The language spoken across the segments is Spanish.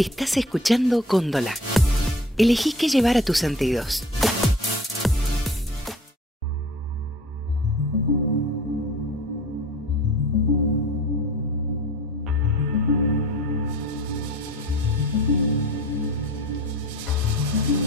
Estás escuchando Cóndola. Elegí qué llevar a tus sentidos.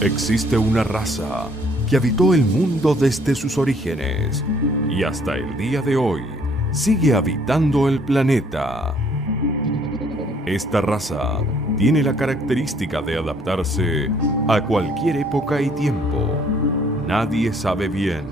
Existe una raza que habitó el mundo desde sus orígenes y hasta el día de hoy sigue habitando el planeta. Esta raza tiene la característica de adaptarse a cualquier época y tiempo. Nadie sabe bien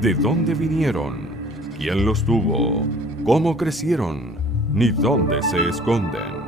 de dónde vinieron, quién los tuvo, cómo crecieron, ni dónde se esconden.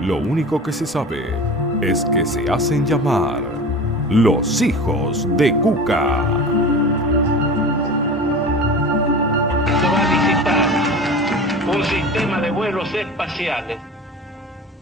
Lo único que se sabe es que se hacen llamar los hijos de Cuca. va a licitar un sistema de vuelos espaciales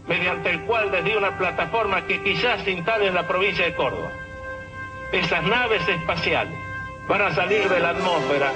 mediante el cual desde una plataforma que quizás se instale en la provincia de Córdoba, esas naves espaciales van a salir de la atmósfera,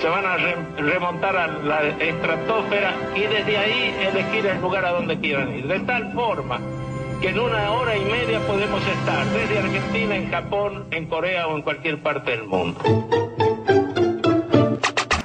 se van a re- remontar a la estratosfera y desde ahí elegir el lugar a donde quieran ir. De tal forma que en una hora y media podemos estar desde Argentina, en Japón, en Corea o en cualquier parte del mundo.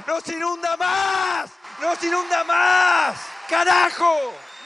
¡Nos inunda más! ¡Nos inunda más! ¡Carajo!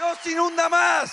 ¡Nos inunda más!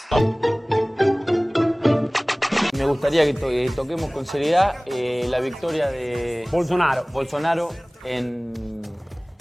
Me gustaría que, to- que toquemos con seriedad eh, la victoria de Bolsonaro. Bolsonaro en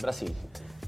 Brasil.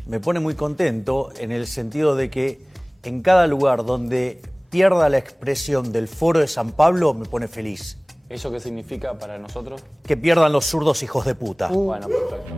me pone muy contento en el sentido de que en cada lugar donde pierda la expresión del foro de San Pablo me pone feliz. ¿Eso qué significa para nosotros? Que pierdan los zurdos hijos de puta. Bueno, perfecto.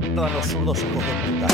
Pierdan los zurdos hijos de puta.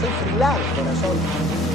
Soy freelance, corazón.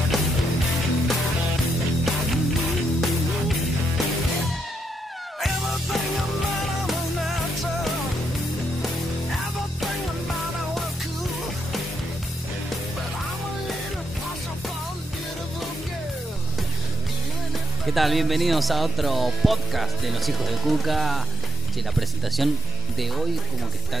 ¿Qué tal? Bienvenidos a otro podcast de los hijos de Cuca. Che, la presentación de hoy como que está...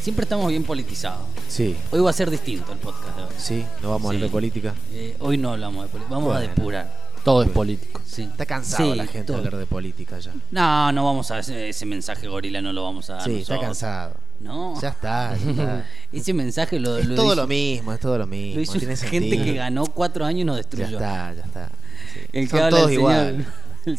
Siempre estamos bien politizados. Sí, Hoy va a ser distinto el podcast de hoy. sí, no vamos a hablar de política. Eh, hoy no hablamos de política, vamos a Bueno. depurar. Todo es político. Sí. Está cansado Sí, la gente todo. de hablar de política ya. No, no vamos a ese, ese mensaje gorila, no lo vamos a dar. Sí, está nosotros. cansado. No. Ya está, ya está. Ese mensaje lo, Es lo todo hizo, lo mismo, es todo lo mismo. lo hizo tiene gente sentido. que ganó cuatro años y nos Ya destruyó. está, ya está. Sí. El que Son habla todos el igual. el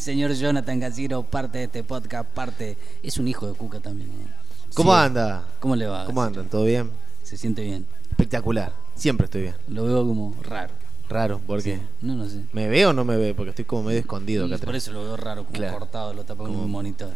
señor Jonathan Gaciro, parte de este podcast, parte. Es un hijo de Cuca también. ¿no? ¿Cómo Sí. anda? ¿Cómo le va? ¿Cómo andan? ¿Todo bien? Se siente bien. Espectacular. Siempre estoy bien. Lo veo como raro. Raro, ¿por qué? Sí. No, no sé. ¿Me ve o no me ve? Porque estoy como medio escondido acá por atrás. eso lo veo raro, como Claro. cortado, lo tapa con un monitor.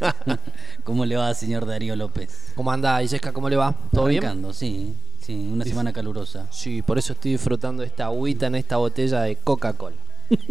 ¿Cómo le va, señor Darío López? ¿Cómo anda, Isesca? ¿Cómo le va? ¿Todo bien? Arrancando, sí. Sí, una semana calurosa. Sí, por eso estoy disfrutando esta agüita en esta botella de Coca-Cola.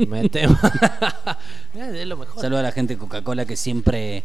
Me temo. Mirá, es lo mejor. Saludo a la gente de Coca-Cola que siempre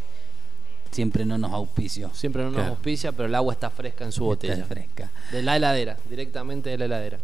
siempre no nos auspició. Siempre no nos Claro. auspicia, pero el agua está fresca en su botella. Está fresca. De la heladera, directamente de la heladera.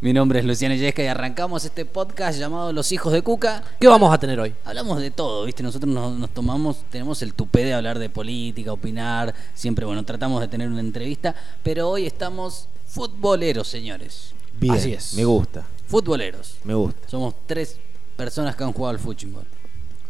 Mi nombre es Luciano Yesca y arrancamos este podcast llamado Los Hijos de Cuca. ¿Qué vamos a tener hoy? Hablamos de todo, ¿viste? Nosotros nos, nos tomamos, tenemos el tupé de hablar de política, opinar, siempre, bueno, tratamos de tener una entrevista, pero hoy estamos futboleros, señores. Bien, Así es. me gusta, Futboleros. me gusta. Somos tres personas que han jugado al fútbol.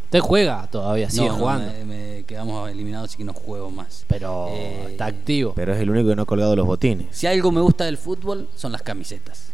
Usted juega todavía, sigue No, no, jugando. me, me quedamos eliminados, así que no juego más. Pero Eh, está activo. Pero es el único que no ha colgado los botines. Si algo me gusta del fútbol, son las camisetas.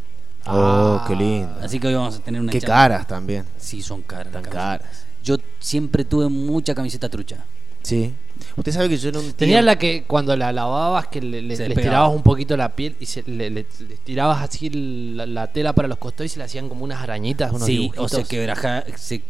Oh, Ah. qué lindo. Así que hoy vamos a tener una Qué charla- caras también. Sí, son caras. Tan caras. Yo siempre tuve mucha camiseta trucha. Sí. Usted sabe que yo en un Tenía tiempo- la que cuando la lavabas que le, le- estirabas un poquito la piel y se, le, le- le tirabas así la, la tela para los costados y se le hacían como unas arañitas, unos Sí, o dibujitos. se, quebraja- se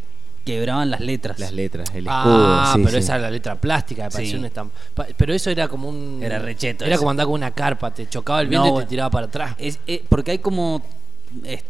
quebraban las letras. las letras, el escudo. Ah, sí, pero sí. esa era la letra plástica, me Sí. Pa- Pero eso era como un. Era recheto Era eso. como andar con una carpa, te chocaba el viento No, y bueno. te tiraba para atrás. Es, eh, porque hay como es-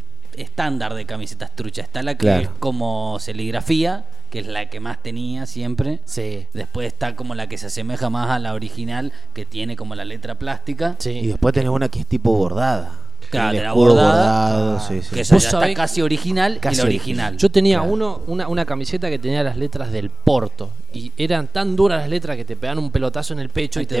estándar de camisetas truchas. Está la que Claro. es como serigrafía, que es la que más tenía siempre. Sí. Después está como la que se asemeja más a la original, que tiene como la letra plástica. Sí. Y después tenés una que es tipo bordada. Claro, de la bordada, bordado, sí, sí. que esa ya está casi original y Casi la original. Yo tenía Claro. uno, una, una camiseta que tenía las letras del Porto. Y eran tan duras las letras que te pegaban un pelotazo en el pecho Ahí y te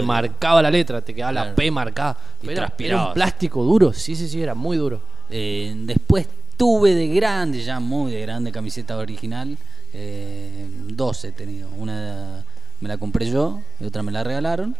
marcaba la letra, te quedaba la. P marcada. Y era, era un plástico duro, sí, sí, sí, era muy duro. Eh, después tuve de grande, ya muy de grande, camiseta original. Eh, dos he tenido. Una me la compré yo y otra me la regalaron.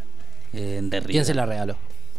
eh, de River. ¿Quién se la regaló?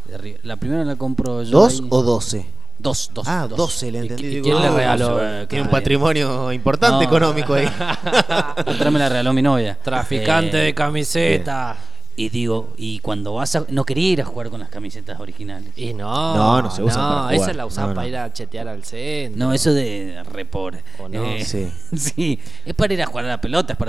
De River. La primera la compro yo. ¿Dos ahí. o doce? Dos, dos. Ah, dos. doce le entendí. ¿Y Digo, quién le ah, regaló? Tiene un patrimonio importante No. económico ahí. Otra me la regaló mi novia. Traficante Eh, de camiseta. Y digo, y cuando vas a. No quería ir a jugar con las camisetas originales. Y no, No, no se usan para jugar. esa la usaban No, no. para ir a chetear al centro. No, eso de re pobre. ¿O no? Eh, Sí. sí. Es para ir a jugar a la pelota, es para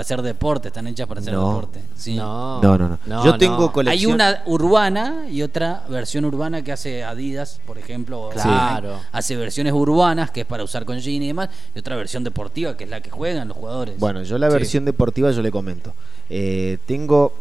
hacer deporte, están hechas para hacer No. deporte. Sí. No, No, no, no. Yo tengo colección- Hay una urbana y otra versión urbana que hace Adidas, por ejemplo. Claro. Hace versiones urbanas, que es para usar con jean y demás, y otra versión deportiva, que es la que juegan los jugadores. Bueno, yo la Sí. versión deportiva yo le comento. Eh, tengo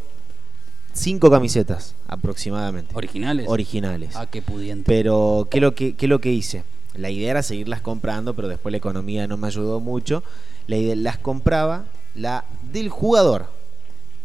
cinco camisetas aproximadamente. ¿Originales? Originales. Ah, qué pudiente. Pero, ¿qué es lo que, qué es lo que hice? La idea era seguirlas comprando, pero después la economía no me ayudó mucho. La idea, las compraba la del jugador.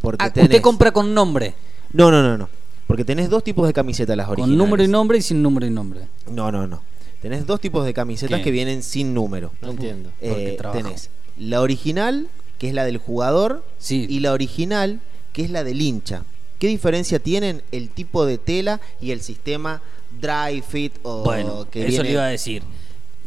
Porque Ah, tenés- usted compra con nombre. No, no, no, no. Porque tenés dos tipos de camisetas las originales. Con número y nombre y sin número y nombre. No, no, no. Tenés dos tipos de camisetas ¿Qué? que vienen sin número. No entiendo. Porque Eh, tenés la original, que es la del jugador, Sí. y la original, que es la del hincha. ¿Qué diferencia tienen el tipo de tela y el sistema dry fit o Bueno, que eso viene- le iba a decir.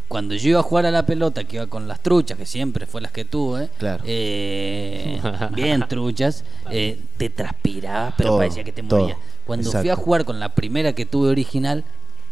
Cuando yo iba a jugar a la pelota, que iba con las truchas, que siempre fue las que tuve, Claro. eh, bien truchas, eh, te transpiraba, pero Todo, parecía que te todo. moría. Cuando fui a jugar con la primera que tuve original,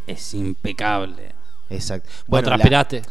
es impecable. Exacto. ¿Vos Bueno, la- transpiraste?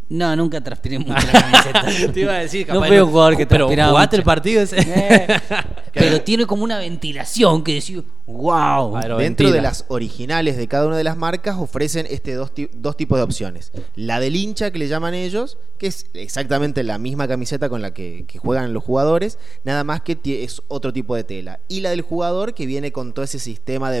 No, nunca transpiré mucho la camiseta. Te iba a decir, no capaz no- un jugador que pero transpiraba ¿jugaste mucho. el partido ese? Eh, pero tiene como una ventilación que decís, wow. Aero- Dentro ventila. de las originales de cada una de las marcas ofrecen este dos, dos tipos de opciones. La del hincha que le llaman ellos, que es exactamente la misma camiseta con la que, que juegan los jugadores, nada más que es otro tipo de tela. Y la del jugador que viene con todo ese sistema de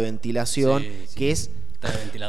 ventilación Sí, sí. que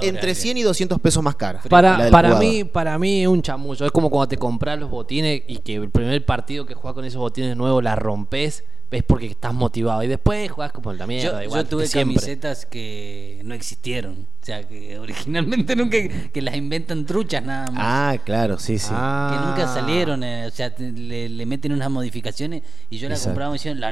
entre aire. 100 y 200 pesos más cara. Para, para jugador. mí, para mí es un chamullo. Es como cuando te compras los botines y que el primer partido que juegas con esos botines nuevos la rompes, ves porque estás motivado. Y después jugás como la mierda. Yo, igual, yo tuve siempre. camisetas que no existieron. O sea, que originalmente nunca. que las inventan truchas nada más. Ah, claro, sí, sí. Ah. Que nunca salieron, eh, o sea, le, le meten unas modificaciones y yo la Exacto. compraba y decían, la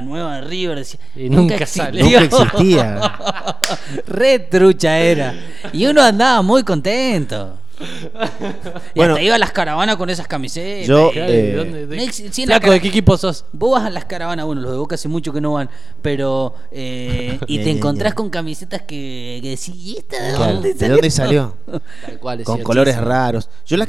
nueva de River, decía, Y nunca salió. Nunca existía. Re trucha era. Y uno andaba muy contento. Y Bueno, hasta iba a las caravanas con esas camisetas. yo, eh, ¿De dónde- de- sí, Flaco, ¿de qué equipo sos? Vos vas a las caravanas, bueno, los de Boca hace mucho que no van, pero eh, y te encontrás con camisetas que, que decís, ¿y esta de Claro, dónde ¿De salió? dónde salió? Tal cual, es con cierto. colores raros. Yo las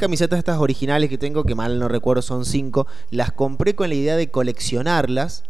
camisetas estas originales que tengo, que mal no recuerdo son cinco, las compré con la idea de coleccionarlas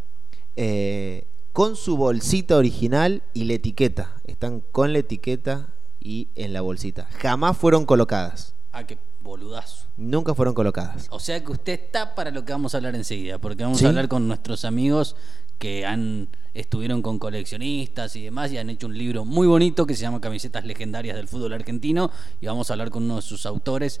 eh, con su bolsita original y la etiqueta. Están con la etiqueta y en la bolsita. Jamás fueron colocadas. Ah, qué boludazo. Nunca fueron colocadas. O sea que usted está para lo que vamos a hablar enseguida, porque vamos Sí. a hablar con nuestros amigos que han estuvieron con coleccionistas y demás y han hecho un libro muy bonito que se llama Camisetas legendarias del fútbol argentino y vamos a hablar con uno de sus autores,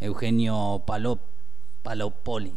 Eugenio Palo Palopoli.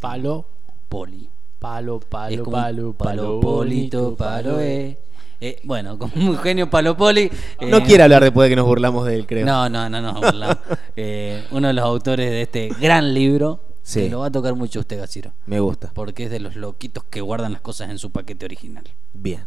Palo, Poli. palo, Es palo, como palo, palo, Palopolito, bonito, palo, eh. Eh, bueno, con Eugenio Palopoli. No eh, quiere hablar después de que nos burlamos de él, creo. No, no, no, no. burlamos. Eh, uno de los autores de este gran libro. Sí. Que lo va a tocar mucho usted, Gaciro. Me gusta. Porque es de los loquitos que guardan las cosas en su paquete original. Bien.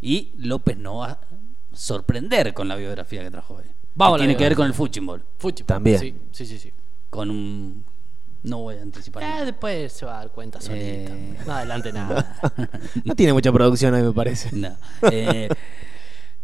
Y López no va a sorprender con la biografía que trajo hoy. Vamos Que tiene que ver con el fútbol. También. Sí, sí, sí. sí. Con un. No voy a anticipar. Eh, nada. después se va a dar cuenta solito. Eh. No adelante nada. No tiene mucha producción hoy, me parece. No. Eh,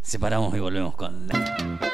separamos y volvemos con. la-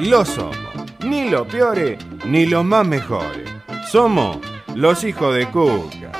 Lo somos, ni los peores, ni los más mejores. Somos los hijos de Cuca.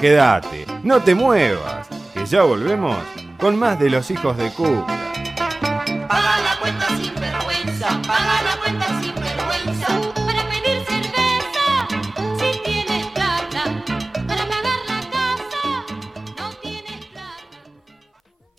Quédate, no te muevas, que ya volvemos con más de los hijos de Cuca.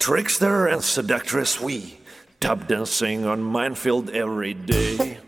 Trickster and seductress we, Tap dancing on Minefield every day.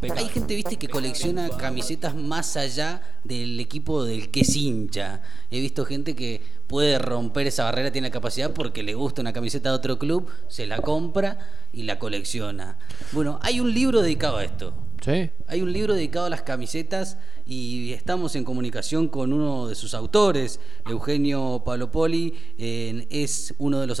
Hay gente, viste, que colecciona camisetas más allá del equipo del que es hincha. He visto gente que puede romper esa barrera, tiene la capacidad porque le gusta una camiseta de otro club, se la compra y la colecciona. Bueno, hay un libro dedicado a esto. Sí. Hay un libro dedicado a las camisetas y estamos en comunicación con uno de sus autores, Eugenio Palopoli, eh, es uno de los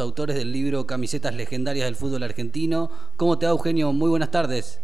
autores del libro Camisetas Legendarias del Fútbol Argentino. ¿Cómo te va, Eugenio? Muy buenas tardes.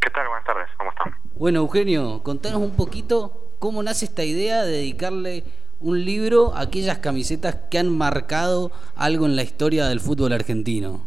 ¿Qué tal? Buenas tardes, ¿cómo están? Bueno, Eugenio, contanos un poquito cómo nace esta idea de dedicarle un libro a aquellas camisetas que han marcado algo en la historia del fútbol argentino.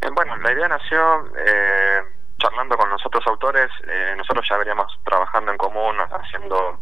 Eh, bueno, la idea nació eh, charlando con los otros autores. eh, nosotros ya veníamos trabajando en común, haciendo,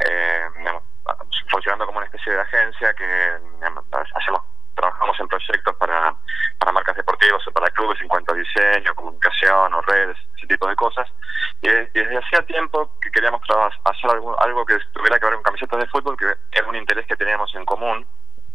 eh, funcionando como una especie de agencia que hacemos trabajamos en proyectos para, para marcas deportivas o para clubes en cuanto a diseño, comunicación o redes, ese tipo de cosas. Y, de- y desde hacía tiempo que queríamos hacer algo, algo que tuviera que ver con camisetas de fútbol, que era un interés que teníamos en común.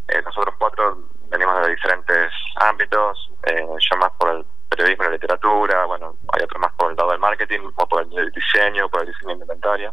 Eh, nosotros cuatro venimos de diferentes ámbitos, eh, yo más por el periodismo la literatura, bueno, hay otros más por el lado del marketing, o por el diseño, por el diseño de.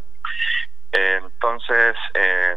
Eh, entonces, eh,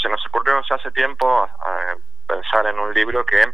se nos ocurrió hace tiempo eh, pensar en un libro que,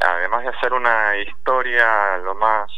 además de hacer una historia lo más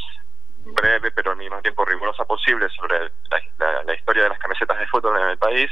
breve, pero al mismo tiempo rigurosa posible sobre la, historia de las camisetas de fútbol en el país,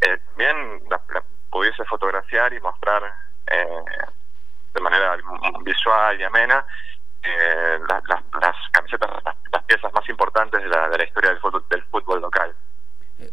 eh, también la, pudiese fotografiar y mostrar de manera visual y amena eh, las, las- las camisetas, las, las piezas más importantes de la, de la historia del fútbol, del fútbol local.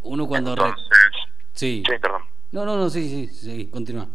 Uno cuando... re- Entonces, Sí. sí, perdón. No, no, no, sí, sí, sí, continúa.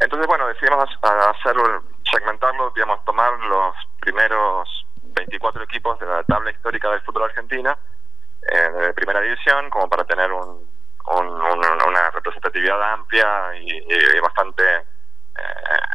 Entonces, bueno, decidimos ha- hacerlo, segmentarlo, digamos, tomar los primeros 24 equipos de la tabla histórica del fútbol argentina, eh, de primera división, como para tener un, un- un- una representatividad amplia y, y bastante eh,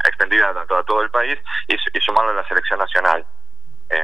extendida a todo, a todo el país, y, y sumarlo a la selección nacional. Eh,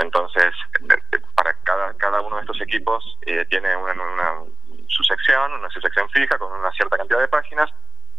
entonces, eh, para cada, cada uno de estos equipos eh, tiene una, una- su sección, una su sección fija con una cierta cantidad de páginas.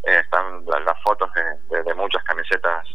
Eh, están la- las fotos de muchas camisetas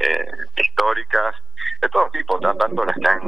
eh, históricas, de todo tipo, tan- tanto las que, han,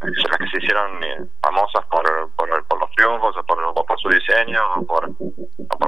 las que se hicieron eh, famosas por, por, los triunfos o por, o por su diseño o por,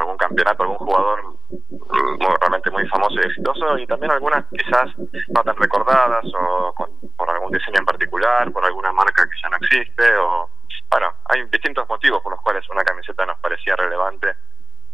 algún campeonato, algún jugador mm, realmente muy famoso y exitoso, y también algunas quizás no tan recordadas o con- por algún diseño en particular, por alguna marca que ya no existe, o bueno, hay distintos motivos por los cuales una camiseta nos parecía relevante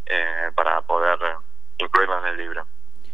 eh, para poder incluirla en el libro.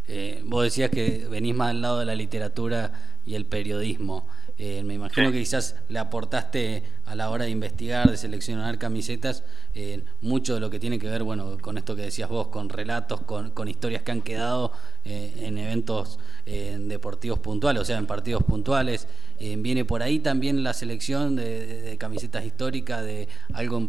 Eh, vos decías que venís más al lado de la literatura y el periodismo. Eh, me imagino que quizás le aportaste a la hora de investigar, de seleccionar camisetas, eh, mucho de lo que tiene que ver, bueno, con esto que decías vos, con relatos, con, con historias que han quedado eh, en eventos eh, deportivos puntuales, o sea, en partidos puntuales. Viene por ahí también la selección de, de- de camisetas históricas, de algo en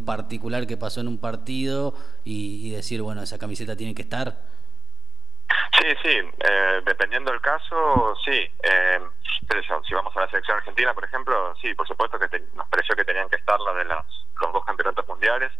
particular que pasó en un partido y, y decir, bueno, esa camiseta tiene que estar. Sí, sí, eh, dependiendo del caso, sí. Eh, pero si vamos a la selección argentina, por ejemplo, sí, por supuesto que te- nos pareció que tenían que estar las de las, los dos campeonatos mundiales.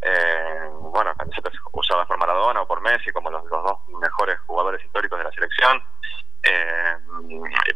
Eh, bueno, camisetas usadas por Maradona o por Messi como los, los dos mejores jugadores históricos de la selección. Eh,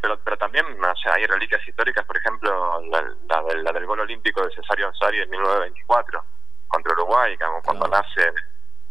pero, pero también o sea, hay reliquias históricas, por ejemplo, la, la del, la del gol olímpico de Cesario Ansari en 1924 contra Uruguay, como cuando nace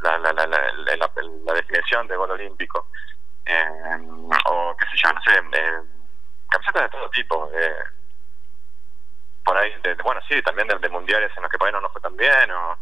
la, la, la, la, definición de gol olímpico. Eh, o qué sé yo, no sé, eh, camisetas de todo tipo. eh, por ahí, de- bueno, sí, también de, mundiales en los que por ahí no nos fue tan bien, o,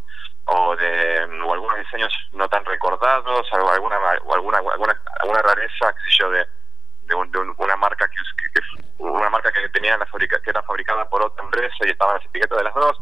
o de o algunos diseños no tan recordados, o alguna o alguna alguna, alguna rareza, qué sé yo, de, de, un- de un- una marca que- una marca que tenía la fabrica, que era fabricada por otra empresa y estaban las etiquetas de las dos.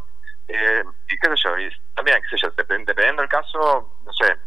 Eh, y qué sé yo, y también, dependiendo del caso, no sé,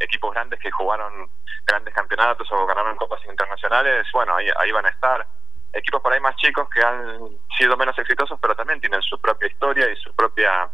equipos grandes que jugaron grandes campeonatos o ganaron copas internacionales, bueno, ahí, ahí van a estar. Equipos por ahí más chicos que han sido menos exitosos, pero también tienen su propia historia y su propia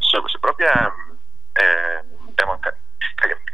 su, su propia eh, digamos,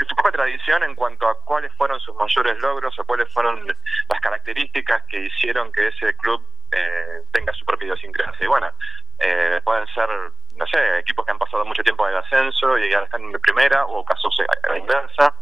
su propia tradición en cuanto a cuáles fueron sus mayores logros o cuáles fueron las características que hicieron que ese club eh, tenga su propia idiosincrasia. Y bueno, eh, pueden ser, no sé, equipos que han pasado mucho tiempo en el ascenso y ahora están en primera, o casos a la inversa.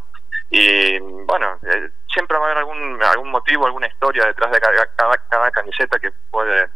Y bueno, eh, siempre va a haber algún, algún motivo, alguna historia detrás de cada, cada, camiseta que puede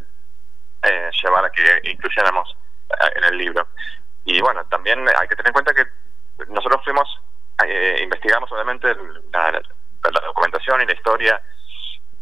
eh, llevar a que incluyéramos eh, en el libro. Y bueno, también hay que tener en cuenta que nosotros fuimos, investigamos obviamente la, la documentación y la historia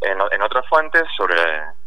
en otras fuentes sobre,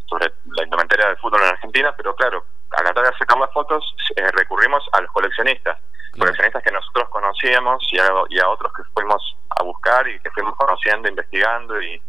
sobre la indumentaria del fútbol en Argentina, pero claro, a la hora de sacar las fotos eh, recurrimos a los coleccionistas, coleccionistas que nosotros conocíamos y a, y a otros que fuimos a buscar y que fuimos conociendo, investigando y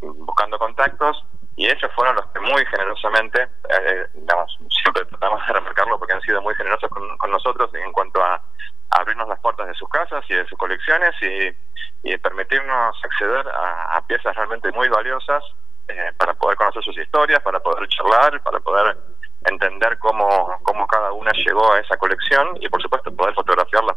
buscando contactos. Y ellos fueron los que muy generosamente, eh, digamos, siempre tratamos de remarcarlo porque han sido muy generosos con, con nosotros en cuanto a, a abrirnos las puertas de sus casas y de sus colecciones y, y permitirnos acceder a, a piezas realmente muy valiosas eh, para poder conocer sus historias, para poder charlar, para poder entender cómo, cómo cada una llegó a esa colección y por supuesto poder fotografiarlas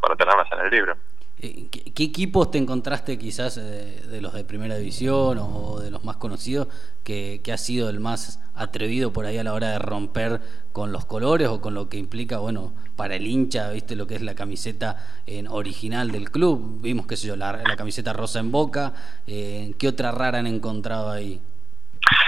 para tenerlas en el libro. Eh, ¿Qué, equipos te encontraste quizás eh, de los de primera división o de los más conocidos que, ha sido el más atrevido por ahí a la hora de romper con los colores o con lo que implica, bueno, para el hincha, viste lo que es la camiseta en original del club? Vimos, qué sé yo, la, camiseta rosa en boca. ¿Qué otra rara han encontrado ahí?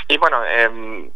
Y bueno, eh,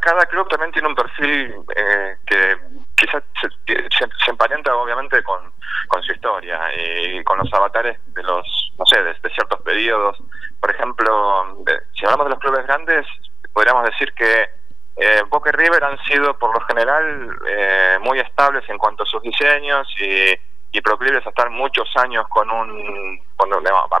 cada, club también tiene un perfil eh, que quizás se, se, emparenta obviamente con, con su historia y con los avatares de los, no sé, de, ciertos periodos. Por ejemplo, si hablamos de los clubes grandes, podríamos decir que eh, Boca y River han sido por lo general eh, muy estables en cuanto a sus diseños y, y proclives a estar muchos años con un, a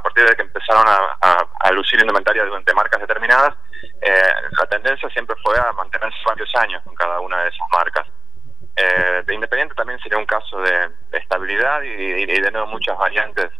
partir de que empezaron a, lucir indumentaria de marcas determinadas, eh, la tendencia siempre fue a mantenerse varios años con cada una de esas marcas. Eh, de Independiente también sería un caso de, de estabilidad y, de nuevo muchas variantes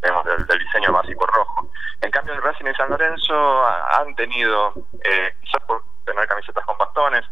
del, diseño básico rojo. En cambio, el Racing y San Lorenzo han tenido, eh, quizás por tener camisetas con bastones,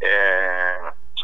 eh,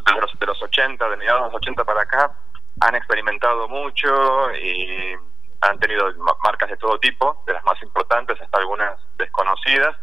de, los, de los 80, de mediados de los 80 para acá, han experimentado mucho y han tenido marcas de todo tipo, de las más importantes hasta algunas desconocidas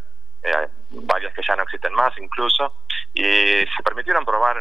eh, varias que ya no existen más incluso, y se permitieron probar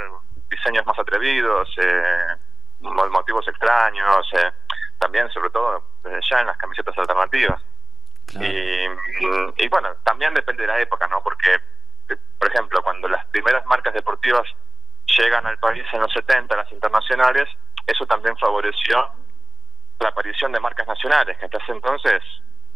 diseños más atrevidos, eh, motivos extraños, eh, también sobre todo desde ya en las camisetas alternativas. Claro. Y, y, bueno, también depende de la época, ¿no? Porque, por ejemplo, cuando las primeras marcas deportivas llegan al país en los 70, las internacionales, eso también favoreció la aparición de marcas nacionales, que hasta ese entonces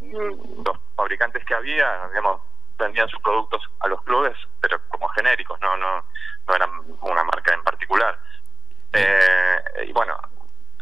mm, los fabricantes que había, digamos, vendían sus productos a los clubes, pero como genéricos, no no no eran una marca en particular. Eh, y bueno,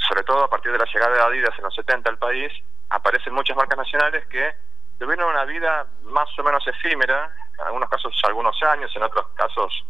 sobre todo a partir de la llegada de Adidas en los 70 al país, aparecen muchas marcas nacionales que tuvieron una vida más o menos efímera, en algunos casos algunos años, en otros casos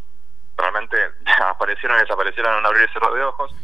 realmente aparecieron y desaparecieron en un abrir y cerrar de ojos.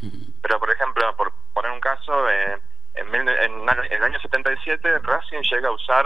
Pero, por ejemplo, por poner un caso, eh, en, en, en, el año 77 Racing llega a usar,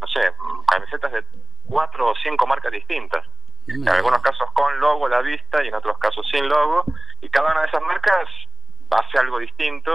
no sé, camisetas de cuatro o cinco marcas distintas. En algunos casos con logo a la vista y en otros casos sin logo. Y cada una de esas marcas hace algo distinto,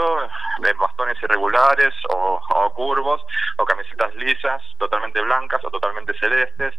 de bastones irregulares o, o curvos, o camisetas lisas, totalmente blancas o totalmente celestes.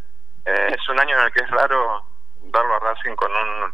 Eh, es un año en el que es raro verlo Racing con un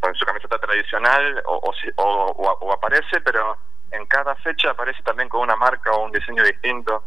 con su camiseta tradicional o, o, o, aparece, pero en cada fecha aparece también con una marca o un diseño distinto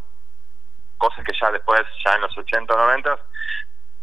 cosas que ya después, ya en los 80 o 90,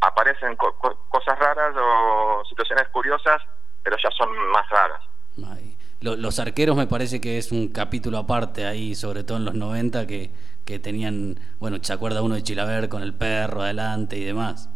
aparecen co cosas raras o situaciones curiosas, pero ya son más raras. Los arqueros me parece que es un capítulo aparte ahí, sobre todo en los 90, que, que tenían, bueno, ¿se acuerda uno de Chilaver con el perro adelante y demás?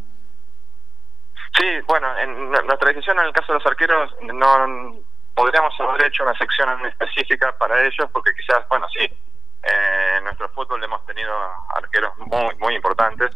Sí, bueno, en nuestra decisión en el caso de los arqueros no podríamos haber hecho una sección específica para ellos, porque quizás, bueno, sí, eh, en nuestro fútbol hemos tenido arqueros muy, muy importantes.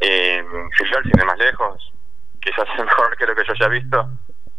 Eh, Filiol, sin ir más lejos, quizás el mejor arquero que yo haya visto,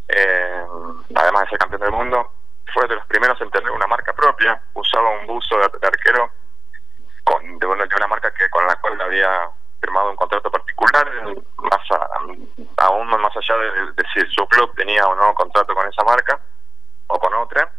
eh, además de ser campeón del mundo, fue de los primeros en tener una marca propia. Usaba un buzo de, de arquero con, de, una, de, una marca que con la cual había firmado un contrato particular, más a, aún más allá de, si su club tenía o no contrato con esa marca o con otra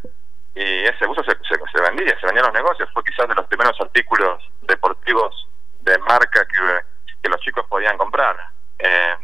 y ese buzo se, se, se, vendía, se vendía en los negocios, fue quizás de los primeros artículos deportivos de marca que, los chicos podían comprar. Eh,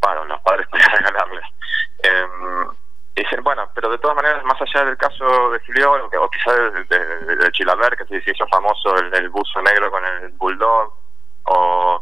bueno, los padres podían regalarles. Eh, dicen, bueno, pero de todas maneras, más allá del caso de Filiol, o, quizás de, de, que se hizo famoso el, el, buzo negro con el bulldog, o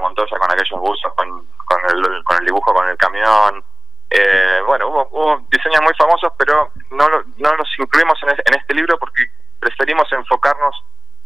Montoya con aquellos buzos con, el, con el dibujo con el camión. Eh, bueno, hubo, hubo diseños muy famosos, pero no, no los incluimos en, en este libro porque preferimos enfocarnos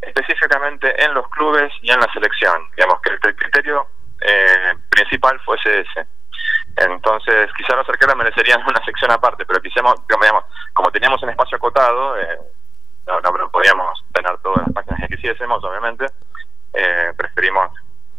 específicamente en los clubes y en la selección. Digamos que el, criterio eh, principal fuese ese. Entonces, quizá los arqueros merecerían una sección aparte, pero quisiéramos, digamos, como teníamos un espacio acotado, eh, no, no, no podíamos tener todas las páginas que quisiésemos, obviamente, eh, preferimos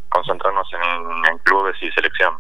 concentrarnos en, en clubes y selección.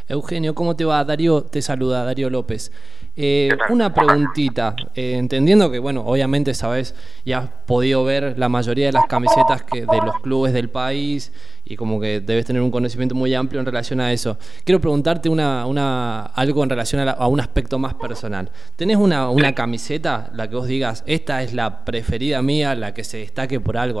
Eugenio, ¿cómo te va? Darío te saluda, Darío López. Eh, una preguntita, eh, entendiendo que, bueno, obviamente sabes y has podido ver la mayoría de las camisetas que, de los clubes del país y como que debes tener un conocimiento muy amplio en relación a eso. Quiero preguntarte una, una, algo en relación a, la- a un aspecto más personal. ¿Tenés una, una camiseta, la que vos digas, esta es la preferida mía, la que se destaque por algo,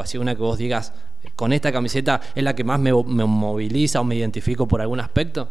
así una que vos digas, con esta camiseta es la que más me, me moviliza o me identifico por algún aspecto?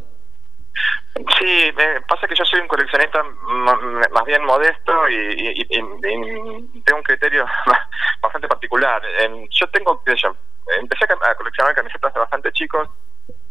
Sí, me pasa que yo soy un coleccionista más bien modesto y, tengo un criterio bastante particular. Yo tengo, empecé a coleccionar camisetas de bastante chicos,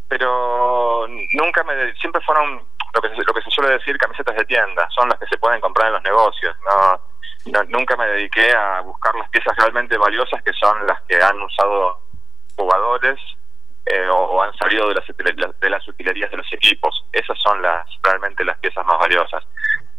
pero nunca me, siempre fueron lo que, se, lo que se suele decir camisetas de tienda, son las que se pueden comprar en los negocios. No, no- nunca me dediqué a buscar las piezas realmente valiosas que son las que han usado jugadores eh, o, han salido de las, de las utilerías de los equipos. Esas son las realmente las piezas más valiosas.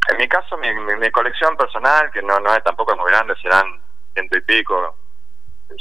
En mi caso, mi, mi- mi colección personal, que no, no es tampoco muy grande, serán ciento y pico,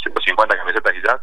150 camisetas quizás,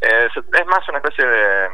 es, es más una especie de,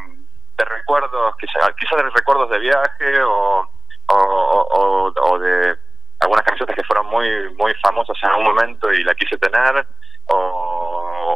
de recuerdos, quizás quizás de recuerdos de viaje o- o de algunas camisetas que fueron muy muy famosas en algún momento y la quise tener, o,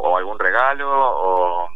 o algún regalo, o,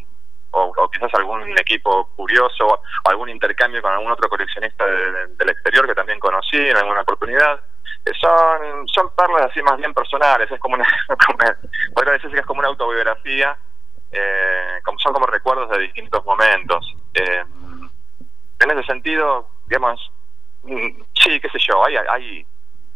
o, quizás algún equipo curioso, o algún intercambio con algún otro coleccionista de- de- del exterior que también conocí en alguna oportunidad. Eh, Son, son perlas así más bien personales, es como una, podría que es como una autobiografía, eh, como son como recuerdos de distintos momentos. Eh, en ese sentido, digamos, mm, sí, qué sé yo, hay, hay,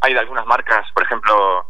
hay de algunas marcas, por ejemplo,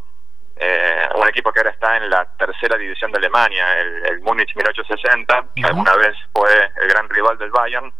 eh, un equipo que ahora está en la tercera división de Alemania, el, el Múnich 1860, que alguna vez fue el gran rival del Bayern.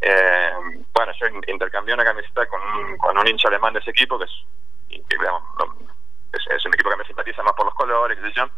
Eh, bueno, yo in- intercambié una camiseta con un, con un hincha alemán de ese equipo, que es, que, digamos, es, es un equipo que me simpatiza más por los colores, qué sé yo.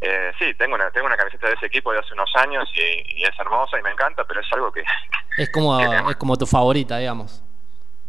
Eh, sí, tengo una, tengo una camiseta de ese equipo de hace unos años y, y es hermosa y me encanta, pero es algo que Es como, es como tu favorita, digamos.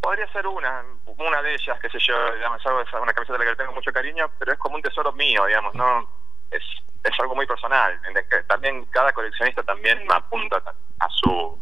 Podría ser una, una de ellas, qué sé yo, digamos, es una camiseta de la que le tengo mucho cariño, pero es como un tesoro mío, digamos, no es, es algo muy personal. en que También cada coleccionista también apunta a su,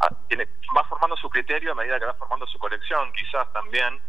a- tiene, va formando su criterio a medida que va formando su colección, quizás también,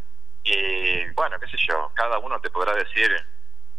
y bueno, qué sé yo, cada uno te podrá decir,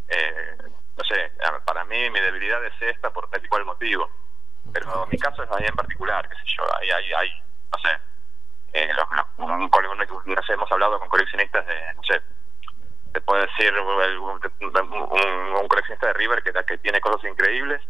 eh, no sé, para mí mi debilidad es esta por tal y cual motivo, pero mi caso es ahí en particular, qué sé yo, hay, hay, hay no sé, eh, los- los- un un- no sé, hemos hablado con coleccionistas de, no sé, te puedo decir un, un- un coleccionista de River que, que tiene cosas increíbles.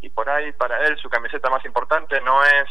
Y por ahí para él su camiseta más importante no es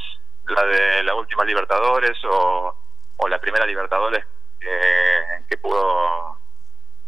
la de la última Libertadores o, o la primera Libertadores que, que pudo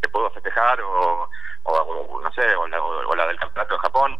que pudo festejar o, o- o, no sé o la, o- la del campeonato de Japón.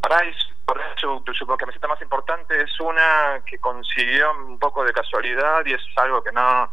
Para ahí, por ahí su, su camiseta más importante es una que consiguió un poco de casualidad y es algo que no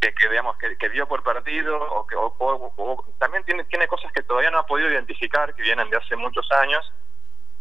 que, que digamos que, que dio por partido o que o- o- o- también tiene tiene cosas que todavía no ha podido identificar que vienen de hace muchos años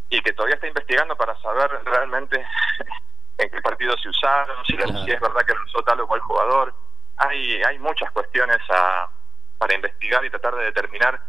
y que todavía está investigando para saber realmente en qué partido se usaron si, la- si es verdad que lo usó tal o cual jugador. Hay hay muchas cuestiones a, para investigar y tratar de determinar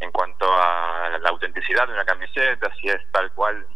en cuanto a la autenticidad de una camiseta, si es tal cual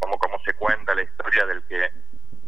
como, como se cuenta la historia del que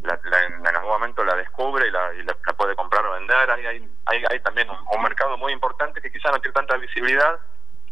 la- la- en algún momento la descubre y la, y la- la puede comprar o vender. Hay, hay, hay, hay también un, un mercado muy importante que quizá no tiene tanta visibilidad,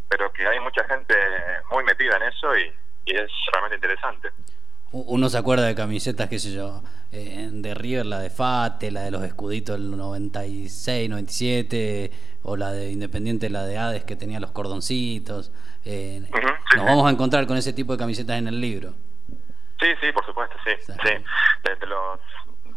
pero que hay mucha gente muy metida en eso y, y es realmente interesante. Uno se acuerda de camisetas, qué sé yo, eh, de River, la de Fate, la de los escuditos del 96, 97, o la de Independiente, la de Hades que tenía los cordoncitos. eh, nos vamos a encontrar con ese tipo de camisetas en el libro. Sí, sí, por supuesto, sí. sí. De, los,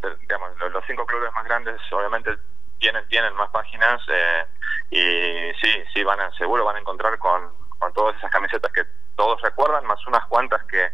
de- digamos, los, cinco clubes más grandes obviamente tienen tienen más páginas eh, y sí, sí van a, seguro van a encontrar con, con todas esas camisetas que todos recuerdan, más unas cuantas que,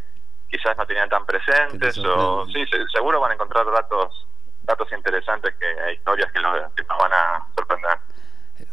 quizás no tenían tan presentes o sí, se- seguro van a encontrar datos datos interesantes que e historias que, lo- que nos van a.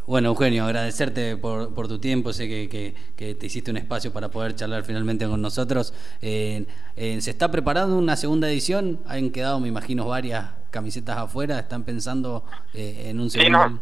Bueno, Eugenio, agradecerte por, por tu tiempo. Sé que, que- que te hiciste un espacio para poder charlar finalmente con nosotros. Eh, eh, ¿Se está preparando una segunda edición? Han quedado, me imagino, varias camisetas afuera. ¿Están pensando eh, en un Sí, segundo? no.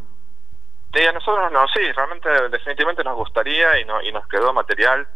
Sí, a nosotros no, sí, realmente definitivamente nos gustaría y, no, y nos quedó material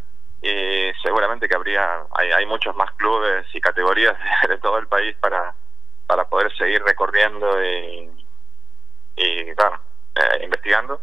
y seguramente que habría, hay, hay muchos más clubes y categorías de, todo el país para, para poder seguir recorriendo y, y bueno, eh, investigando.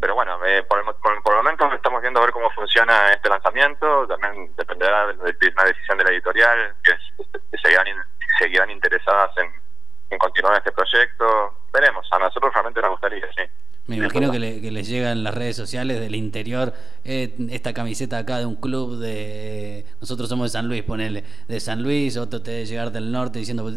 Pero bueno, eh, por, el, por, por el momento estamos viendo a ver cómo funciona este lanzamiento, también dependerá de, de una decisión de la editorial, que, es- seguirán, in- seguirán interesadas en, continuar este proyecto. Veremos, a nosotros realmente nos gustaría, sí. Me imagino que, le- que les llega en las redes sociales del interior eh, esta camiseta acá de un club de... Nosotros somos de San Luis, ponele. De San Luis, otro te debe llegar del norte diciendo, "Pues,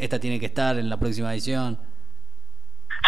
esta tiene que estar en la próxima edición.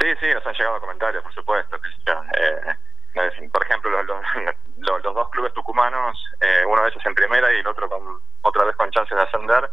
Sí, sí, nos han llegado comentarios, por supuesto. yo. Eh, por ejemplo, los, los, los- dos clubes tucumanos, eh, uno de ellos en primera y el otro con otra vez con chances de ascender,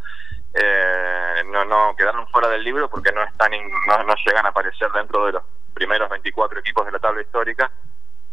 eh, no, no quedaron fuera del libro porque no están in- no, no llegan a aparecer dentro de los primeros 24 equipos de la tabla histórica.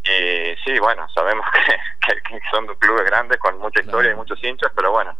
Y sí, bueno, sabemos que, que- que son clubes grandes con mucha historia y muchos hinchas, pero bueno,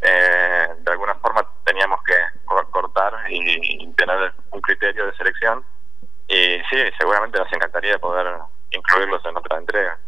eh, de alguna forma teníamos que cor- cortar y, y tener un criterio de selección. Y sí, seguramente nos encantaría poder incluirlos en otra entrega.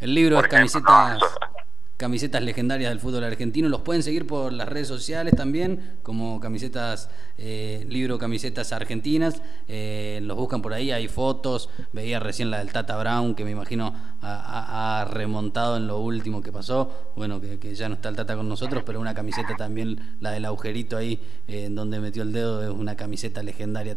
El libro Por es ejemplo, no, camisetas legendarias del fútbol argentino. Los pueden seguir por las redes sociales también, como camisetas, eh, libro Camisetas Argentinas. Eh, los buscan por ahí, hay fotos. Veía recién la del Tata Brown, que me imagino ha, remontado en lo último que pasó. Bueno, que, ya no está el Tata con nosotros, pero una camiseta también, la del agujerito ahí, eh, en donde metió el dedo, es una camiseta legendaria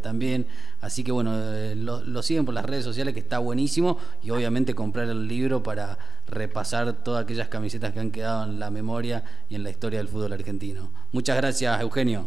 también. Así que bueno, lo, lo siguen por las redes sociales, que está buenísimo. Y obviamente comprar el libro para repasar todas aquellas camisetas que han quedado en la memoria y en la historia del fútbol argentino. Muchas gracias, Eugenio.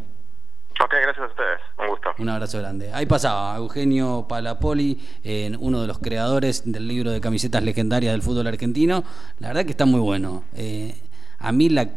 Ok, gracias a ustedes. Un gusto. Un abrazo grande. Ahí pasaba Eugenio Palapoli, en uno de los creadores del libro de camisetas legendarias del fútbol argentino. La verdad que está muy bueno. Eh, a mí, la,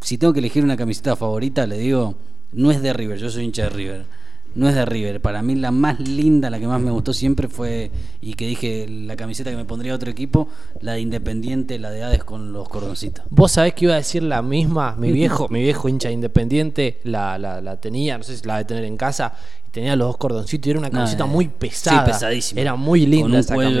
si tengo que elegir una camiseta favorita, le digo, no es de River, yo soy hincha de River. No es de River. Para mí la más linda, la que más me gustó siempre fue, y que dije la camiseta que me pondría otro equipo, la de Independiente, la de Hades con los cordoncitos. Vos sabés que iba a decir la misma, mi viejo, mi viejo hincha independiente la, la, la tenía, no sé si la de tener en casa, tenía los dos cordoncitos y era una camiseta eh, muy sí, pesada. pesadísima. Era muy linda Con un esa cuello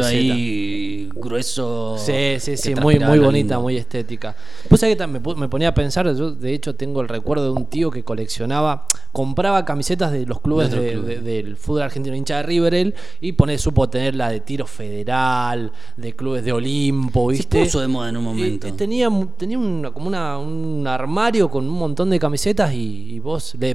camiseta. ahí grueso. Sí, sí, sí, muy, muy bonita, muy estética. Que tam- me, ponía a pensar, yo de hecho tengo el recuerdo de un tío que coleccionaba, compraba camisetas de los clubes De otros de- clubes. de- del fútbol argentino, hincha de River él, y pone, supo tener la de tiro federal, de clubes de Olimpo, Se ¿viste? puso de moda en un momento. Y- y tenía tenía una- como una- un armario con un montón de camisetas y, y vos le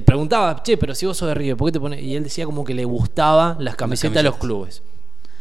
preguntabas, che, pero si vos sos de River, ¿por qué te pones? Y él decía como que le gustaban las camisetas de los clubes.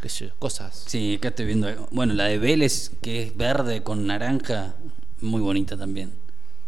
Qué sé yo, cosas. Sí, acá estoy viendo. Bueno, la de Vélez, que es verde con naranja, muy bonita también.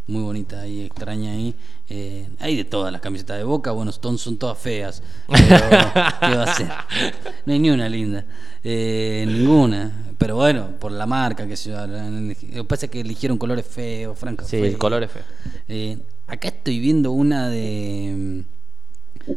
Muy bonita ahí, extraña ahí. Eh, hay de todas las camisetas de Boca, bueno, son, son todas feas. Pero, ¿qué va a ser? No hay ni una linda. Eh, ninguna. Pero bueno, por la marca, que se Lo que pasa es que eligieron colores feos, franca. Sí, el color es feo. Eh, acá estoy viendo una de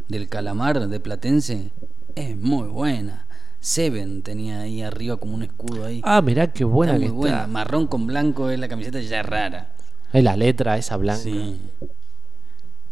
del calamar de Platense. Es muy buena. Seven tenía ahí arriba como un escudo ahí. Ah, mirá qué buena Está que muy está. buena. Marrón con blanco es la camiseta ya es rara. Es la letra esa blanca. Sí.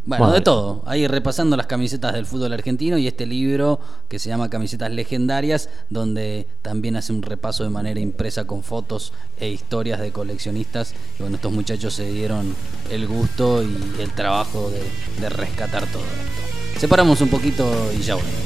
Bueno, de todo. Ahí repasando las camisetas del fútbol argentino y este libro que se llama Camisetas Legendarias, donde también hace un repaso de manera impresa con fotos e historias de coleccionistas. Y bueno, estos muchachos se dieron el gusto y el trabajo de, de rescatar todo esto. Separamos un poquito y ya volvemos.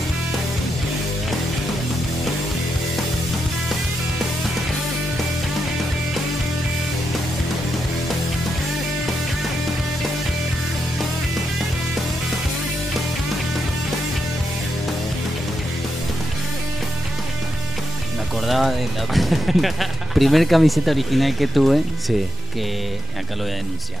Acordaba de la primer camiseta original que tuve. Sí. Que acá lo voy a denunciar.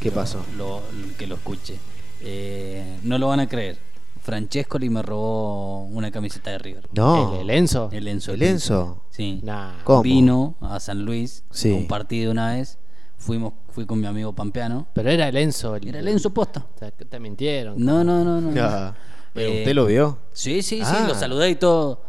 ¿Qué Lo- pasó? Lo, que lo escuche. Eh, no lo van a creer. Francescoli me robó una camiseta de River. No. ¿El, el Enzo? El Enzo. ¿El Enzo? Sí. Nah. ¿Cómo? Vino a San Luis Sí. a un partido una vez. Fuimos, fui con mi amigo Pampeano. Pero era el Enzo. Era el Enzo posta. Te, te mintieron. No, no, no, no. no. Ah, pero Eh, ¿Usted lo vio? Sí, sí, sí, Ah. lo saludé y todo.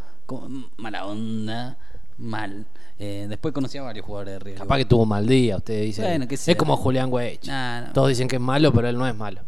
Mala onda, mal. Eh, después conocí a varios jugadores de River. Capaz que tuvo un mal día, usted dice. Bueno, qué sé. es como Julián Weich. Nah, no. Todos dicen que es malo, pero él no es malo.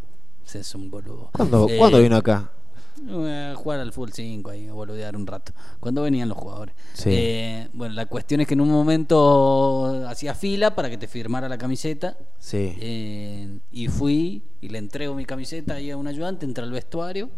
Ese es un boludo. ¿Cuándo, Eh, ¿cuándo vino acá? eh, jugar al fútbol 5 ahí, a boludear un rato. Cuando venían los jugadores. Sí. Eh, bueno, la cuestión es que en un momento hacía fila para que te firmara la camiseta. Sí. Eh, y fui y le entrego mi camiseta ahí a un ayudante, entra al vestuario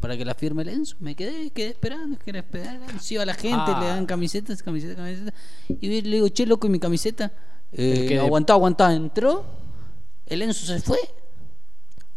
para que la firme el Enzo. Me quedé, quedé esperando, quedé esperando. Se iba la gente, Ah. le dan camisetas, camisetas, camisetas. Y le digo, che, loco, ¿y mi camiseta. Eh, que- aguantá, aguantá. Entró, el Enzo se fue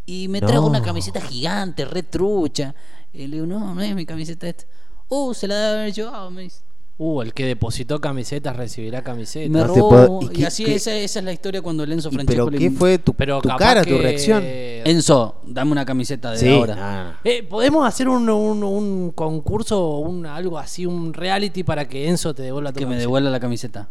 y me trajo una camiseta gigante, re trucha. Y le digo, no, no es mi camiseta esta. Uh, se la debe haber llevado, me dice. Uh, el que depositó camisetas recibirá camisetas. Me No te robó. puedo- ¿y Y, qué- así qué- esa, esa es la historia cuando el Enzo ¿Y Francesco ¿Pero le- qué fue tu, Pero tu capaz cara, tu reacción? Enzo, dame una camiseta de Sí. ahora. Ah. Eh, ¿Podemos hacer un, un, un concurso, un, algo así, un reality para que Enzo te devuelva tu Que me camiseta? devuelva la camiseta.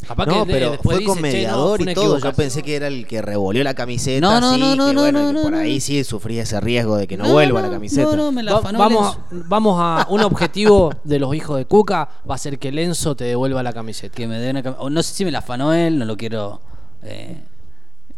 Capaz No, que pero fue con dice, "Che, no, mediador y todo. Yo equivocación". pensé que era el que revolvió la camiseta. No, no, sí, no, no, que no, bueno, no, que no, por ahí sí sufría ese riesgo de que no, No, vuelva no, la camiseta. No, no, me la Va- vamos, a un objetivo de los hijos de Cuca va a ser que el Enzo te devuelva la camiseta. Que me dé una No sé si me la afanó él, no lo quiero eh,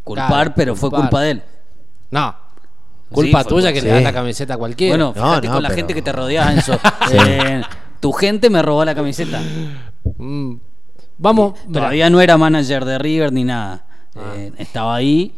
culpar, Claro, pero fue culpa de él. No. Culpa Sí, tuya que sí. le das la camiseta a cualquiera. Bueno, No, fíjate no, con la pero- gente que te rodeas, Enzo. Eh, tu gente me robó la camiseta. Mm. Vamos. Todavía no era manager de River ni nada. Ah. Eh, estaba ahí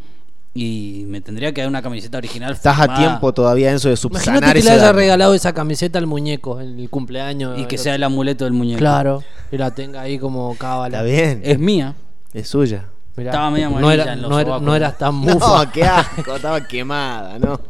y me tendría que dar una camiseta original. Estás a tiempo todavía, Enzo, de Imagínate subsanar que le haya daño. regalado esa camiseta al muñeco en el cumpleaños. Y que sea el amuleto del muñeco. Claro, y la tenga ahí como cábala. Está bien, Es mía. es suya. Mirá, Estaba media no, era, en los no, era- no eras tan mufa. No, qué asco, estaba quemada, ¿no?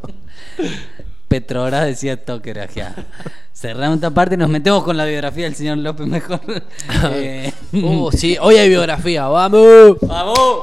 Petrobras decía esto que era ya. Cerramos esta parte y nos metemos con la biografía del señor López mejor. Eh, Uh, sí, hoy hay biografía, vamos. ¡Vamos!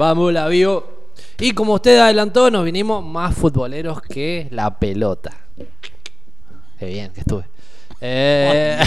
Vamos, la vio. Y como usted adelantó, nos vinimos más futboleros que la pelota. Qué bien que estuve. Eh,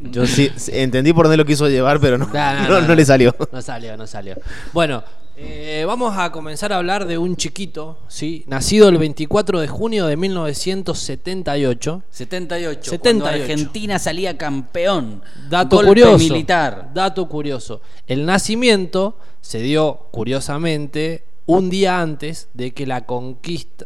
Yo sí sí, entendí por dónde lo quiso llevar, pero no, No, no, no, no, no le salió. No salió, no salió. Bueno, eh, vamos a comenzar a hablar de un chiquito, ¿sí? Nacido el 24 de junio de 1978. 78. 78. Cuando Argentina salía campeón. Dato Golpe curioso. militar. Dato curioso. El nacimiento se dio, curiosamente, un día antes de que la conquista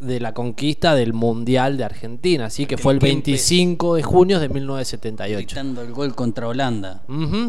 de la conquista del Mundial de Argentina, así que fue el Kempes. 25 de junio de 1978. Gritando el gol contra Holanda.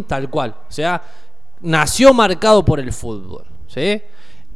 Tal cual. O sea, nació marcado por el fútbol. ¿sí?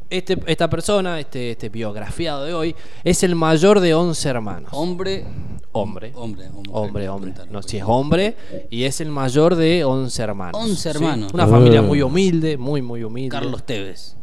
Este, esta persona, este, este biografiado de hoy, es el mayor de 11 hermanos. Hombre. Hombre. Hombre, hombre. Hombre, hombre. No, si es hombre y es el mayor de 11 hermanos. 11 ¿sí? hermanos. Una Uh. familia muy humilde, muy, muy humilde. Carlos Tevez.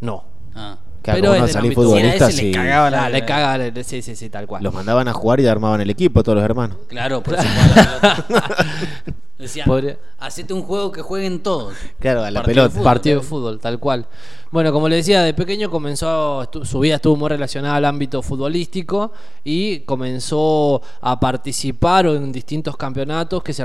No. Ah. Claro, Pero no futbolista, ese, le sí. cagaba la- Ah, le caga, le- sí, sí, sí, tal cual. Los mandaban a jugar y armaban el equipo, todos los hermanos. Claro, por eso jugaba la pelota. Decían, Podría- hacete un juego que jueguen todos. Claro, a la Partido de pelota. fútbol. Partido de fútbol, tal cual. Bueno, como le decía, de pequeño comenzó, su vida estuvo muy relacionada al ámbito futbolístico y comenzó a participar en distintos campeonatos que se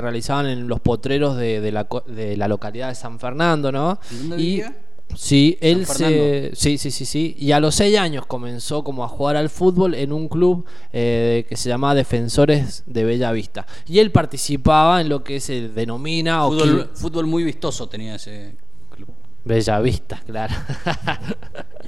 realizaban en los potreros de, de la, co- de la localidad de San Fernando, ¿no? ¿Dónde y vivía? Sí, él se, sí, sí, sí, sí. Y a los seis años comenzó como a jugar al fútbol en un club eh, que se llamaba Defensores de Bella Vista. Y él participaba en lo que se denomina o Fútbol, que- fútbol muy vistoso tenía ese club. Bella Vista, claro.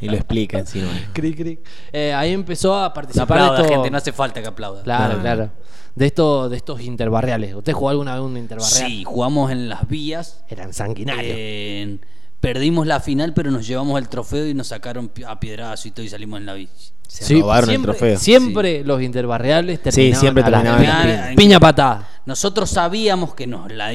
Y lo explica encima. Cric, cric. Eh, ahí empezó a No participar aplauda, esto- gente, no hace falta que aplauda. Claro, Ah. claro. De estos, de estos interbarriales. ¿Usted jugó alguna vez un interbarrial? Sí, jugamos en las vías. Eran sanguinarios. Eh, perdimos la final, pero nos llevamos el trofeo y nos sacaron a piedrazo y todo y salimos en la bici. Se Sí, robaron el siempre, trofeo. Siempre los interbarriales Sí, terminaban siempre a la terminaban piña. la piña. Piña patada. Nosotros sabíamos que nos la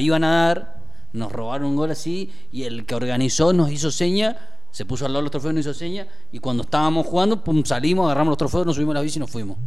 iban a dar, nos robaron un gol así y el que organizó nos hizo seña, se puso al lado de los trofeos, nos hizo seña y cuando estábamos jugando, pum, salimos, agarramos los trofeos, nos subimos a la bici y nos fuimos.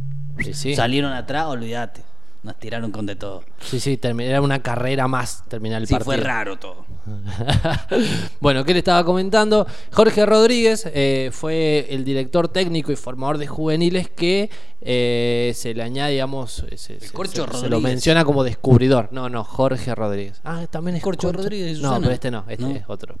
Sí, sí. Salieron atrás, olvídate. Nos tiraron con de todo. Sí, sí, era una carrera más terminar el Sí, partido. fue raro todo. bueno, ¿qué le estaba comentando? Jorge Rodríguez eh, fue el director técnico y formador de juveniles que eh, se le añade, digamos, se, se- Corcho se- se lo Rodríguez. menciona como descubridor. No, no, Jorge Rodríguez. Ah, también es Corcho Rodríguez de No, pero este no, este ¿No? es otro.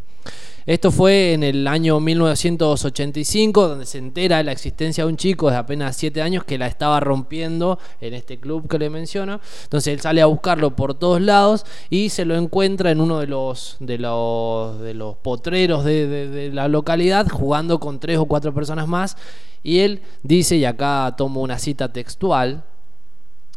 Esto fue en el año 1985, donde se entera de la existencia de un chico de apenas 7 años que la estaba rompiendo en este club que le menciono. Entonces él sale a buscarlo por todos lados y se lo encuentra en uno de los, de los, de los potreros de, de- de la localidad, jugando con tres o cuatro personas más. Y él dice, y acá tomo una cita textual,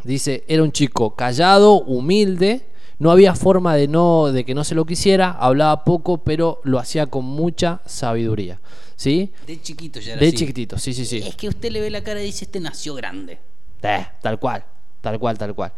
Dice, era un chico callado, humilde, no había forma de no de que no se lo quisiera, hablaba poco, pero lo hacía con mucha sabiduría, ¿sí? De chiquito ya era De así. chiquitito, sí, sí, sí. Es que usted le ve la cara y dice, este nació grande. Eh, tal cual, tal cual, tal cual.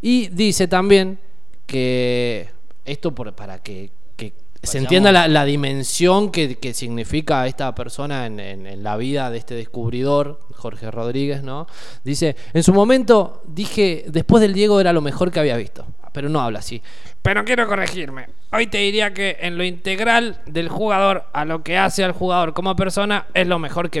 Y dice también que esto por- para que, que se entienda la, la dimensión que, que significa esta persona en, en- en la vida de este descubridor, Jorge Rodríguez, ¿no? Dice, en su momento dije, después del Diego era lo mejor que había visto, pero no habla así. Pero quiero corregirme. Hoy te diría que en lo integral del jugador a lo que hace al jugador como persona es lo mejor que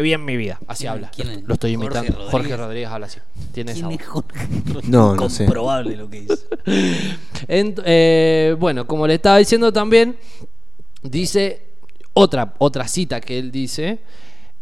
vi en mi vida. Así ¿Quién- habla. quién es? Lo estoy Jorge imitando. Rodríguez. Jorge Rodríguez habla así. Tiene esa ¿Quién voz. es Jorge? No, no sé. Comprobable lo que hizo. Ent- eh, bueno, como le estaba diciendo también, dice otra, otra cita que él dice.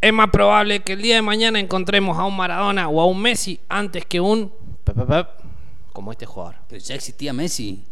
Es más probable que el día de mañana encontremos a un Maradona o a un Messi antes que un... pep, pep, pep, como este jugador. Pero ya existía Messi.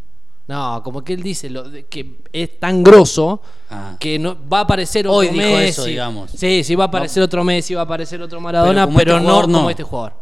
No, como que él dice lo de- que es tan grosso Ah. que no va a aparecer otro Hoy dijo Messi. eso, digamos. Sí, sí va a aparecer otro Messi, va a aparecer otro Maradona, como pero, este no jugador, no. como este jugador.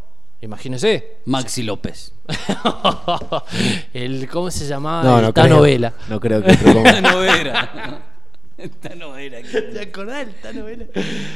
Imagínese. Maxi López. el ¿cómo se llamaba? No, el no creo. Vela. No creo que otro como- Esta no era. Esta no era. ¿Te acordás del Tano Vela?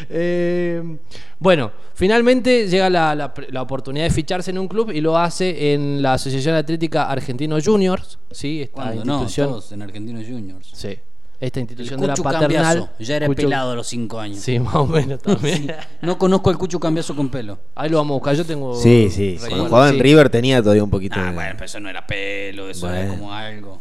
Eh, bueno, finalmente llega la, la- la oportunidad de ficharse en un club y lo hace en la Asociación Atlética Argentino Juniors, ¿sí? Esta ¿Cuándo? No, todos en Argentinos Juniors. Sí. Esta institución El de la Cucho paternal. Cambiaso, ya era Cucho- pelado a los 5 años. Sí, más o menos también. Sí. No conozco al Cucho Cambiaso con pelo. Ahí lo vamos a buscar. Yo tengo. Sí, sí. Cuando jugaba en sí. River tenía todavía un poquito Ah, de... bueno, pero eso no era pelo, eso era como algo.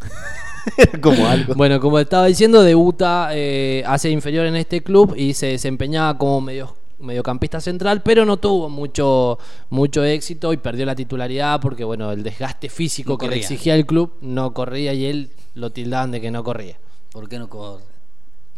como algo. Bueno, como estaba diciendo, debuta eh, hace inferior en este club y se desempeñaba como medio, mediocampista central, pero no tuvo mucho, mucho éxito y perdió la titularidad porque bueno, el desgaste físico No que le exigía el club no corría y él lo tildaban de que no corría. ¿Por qué no corre?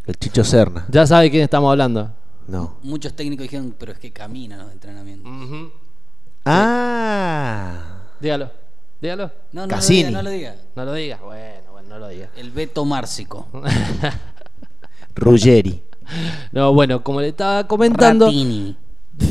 El Chicho Serna. ¿Ya sabe de quién estamos hablando? No. Muchos técnicos dijeron, pero es que camina los entrenamientos. Ah. Dígalo, dígalo. No, no Cassini. lo diga, no lo diga. No lo digas, bueno, bueno, no lo digas. El Beto Márcico. Ruggeri. No, bueno, como le estaba comentando, Ratini.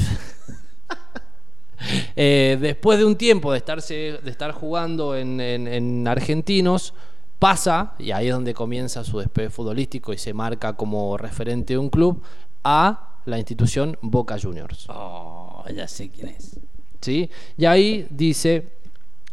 eh, después de un tiempo de, estarse, de estar jugando en, en- en Argentinos, pasa, y ahí es donde comienza su despegue futbolístico y se marca como referente de un club, a la institución Boca Juniors. Oh, ya sé quién es. ¿sí? Y ahí dice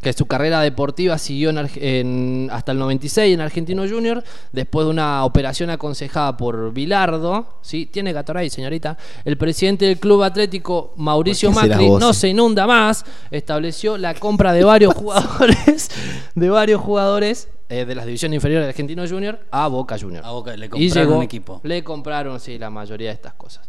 que su carrera deportiva siguió en hasta el 96 en Argentino Junior, después de una operación aconsejada por Bilardo, ¿sí? Tiene Gatorade, señorita. El presidente del club atlético, Mauricio ¿Por qué hace Macri, no se inunda más, estableció la compra de varios jugadores, de varios jugadores eh, de las divisiones inferiores de Argentino Junior a Boca Junior. A Boca le y compraron llegó, un equipo. Le compraron, sí, la mayoría de estas cosas.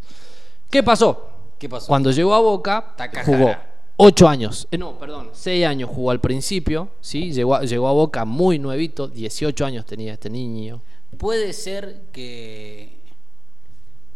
¿Qué pasó? ¿Qué pasó? Cuando llegó a Boca, Takahara. jugó ocho años. Eh, no, perdón, seis años jugó al principio, ¿sí? Llegó a, llegó a Boca muy nuevito, 18 años tenía este niño. Puede ser que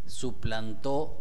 suplantó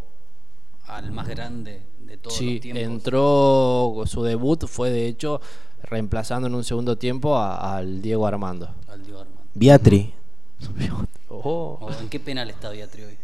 al más grande de todos Sí, los tiempos. entró, su debut fue de hecho reemplazando en un segundo tiempo a- al Diego Armando. Al Diego Armando. Biatri. Oh, ¿O ¿En qué penal está Beatri hoy?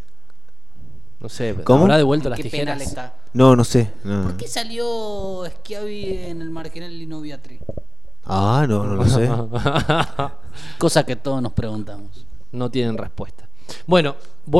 no sé, ¿Cómo? ¿habrá devuelto ¿En las qué tijeras? penal está? No, no sé. no. ¿Por qué salió Schiavi en el marginal y no Beatri? Ah, no, no lo sé. Cosa que todos nos preguntamos. no tienen respuesta. Bueno,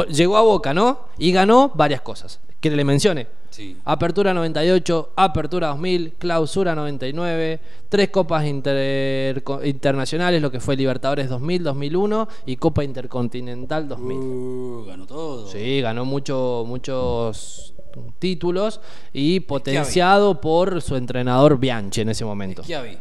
llegó a Boca, ¿no? Y ganó varias cosas. Que le mencione. Sí. Apertura 98, Apertura 2000, Clausura 99, tres copas inter- internacionales, lo que fue Libertadores 2000, 2001 y Copa Intercontinental 2000. Uh, ganó todo. Sí, ganó mucho, muchos títulos y potenciado por su entrenador Bianchi en ese momento. Schiavi.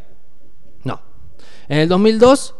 En el 2002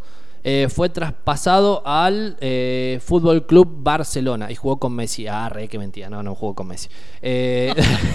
eh, fue traspasado al eh, Fútbol Club Barcelona y jugó con Messi. Ah, re, que mentira, no, no jugó con Messi. Eh,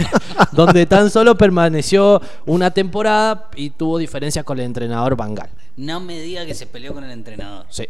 donde tan solo permaneció una temporada y tuvo diferencias con el entrenador Bangal. No me diga que se peleó con el entrenador. Sí.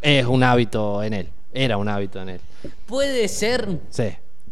Es un hábito en él. Era un hábito en él. Puede ser Sí.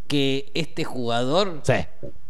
que este jugador Sí.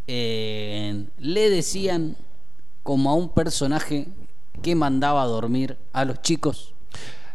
le decían como a un personaje que mandaba a dormir a los chicos.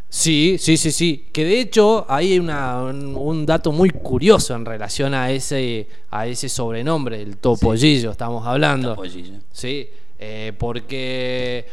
Sí, sí, sí, sí. Que de hecho hay una- un, un dato muy curioso en relación a ese, a ese sobrenombre, el topollillo, estamos hablando. Topollillo. Sí, eh, porque,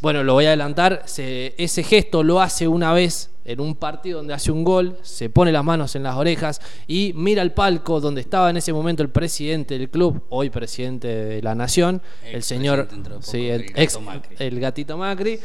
bueno, lo voy a adelantar, se- ese gesto lo hace una vez en un partido donde hace un gol, se pone las manos en las orejas y mira al palco donde estaba en ese momento el presidente del club, hoy presidente de la nación, el señor, sí, el, el gato ex- Macri. el gatito Macri,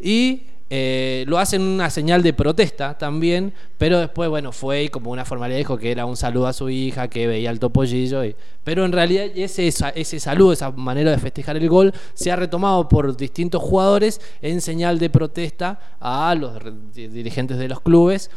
y eh, lo hacen una señal de protesta también, pero después, bueno, fue y como una formalidad, dijo que era un saludo a su hija, que veía el topollillo, y, pero en realidad ese, ese saludo, esa manera de festejar el gol, se ha retomado por distintos jugadores en señal de protesta a los dirigentes de los clubes,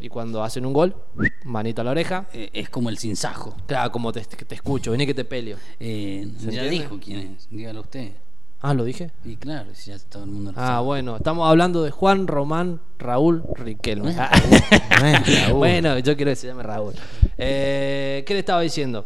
y cuando hacen un gol, manito a la oreja. Eh, es como el sinsajo. Claro, como te, te escucho, vení que te peleo. Eh, ¿Se ya entiende? dijo quién es, dígalo usted. Ah, ¿lo dije? Y claro, si ya todo el mundo lo Ah, sabe. bueno, estamos hablando de Juan Román Raúl Riquelme. No es Ah. Raúl. bueno, yo quiero que se llame Raúl. Eh, ¿Qué le estaba diciendo?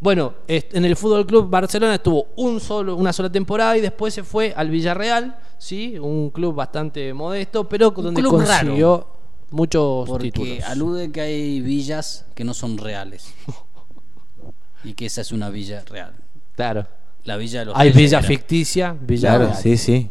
Bueno, en el Fútbol Club Barcelona estuvo un solo, una sola temporada y después se fue al Villarreal, sí, un club bastante modesto, pero donde club consiguió raro. muchos Porque títulos. alude que hay villas que no son reales. y que esa es una villa real. Claro. La villa de los Hay reyes. villa era. ficticia, villa Claro, real. sí, sí.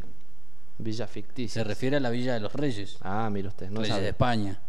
Villa ficticia. Se refiere a la villa de los reyes. Ah, mire usted, no reyes sabe. de España.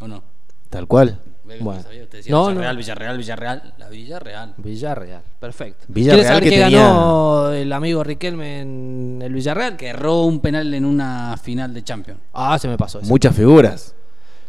¿O no? Tal cual. Bueno. usted decía No, Villarreal, no. Villarreal, Villarreal. La villa real. Villarreal, perfecto. Villarreal ¿Quieres saber que qué tenía- ganó el amigo Riquelme en el Villarreal? Que erró un penal en una final de Champions. Ah, se me pasó eso. Muchas figuras.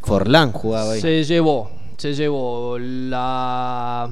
Forlán jugaba ahí. Se llevó, se llevó la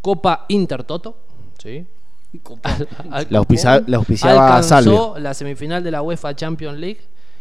Copa Intertoto, ¿sí? Al- La auspicia- la auspiciaba Salvio. la semifinal de la UEFA Champions League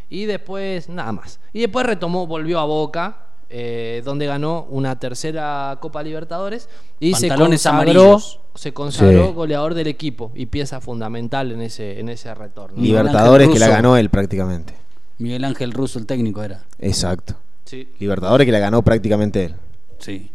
y después nada más. Y después retomó, volvió a Boca, eh, donde ganó una tercera Copa Libertadores y Pantalones se consagró, amarillos. se consagró Sí. goleador del equipo y pieza fundamental en ese, en ese retorno. Libertadores que la ganó él prácticamente. Miguel Ángel Russo, el técnico, era. Exacto. Sí. Libertadores que la ganó prácticamente él. Sí.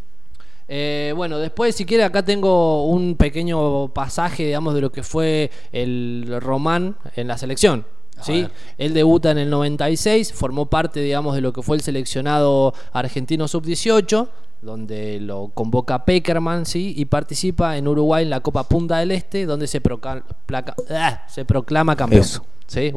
Eh, bueno, después, si quiere, acá tengo un pequeño pasaje, digamos, de lo que fue el Román en la selección. ¿sí? Él debuta en el 96, formó parte, digamos, de lo que fue el seleccionado argentino sub-18, donde lo convoca Peckerman, ¿sí? Y participa en Uruguay en la Copa Punta del Este, donde se, proca- placa- ah, se proclama campeón. Eso. ¿sí?